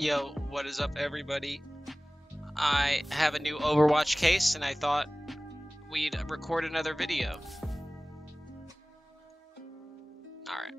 Yo, what is up, everybody? I have a new Overwatch case, and I thought we'd record another video. Alright.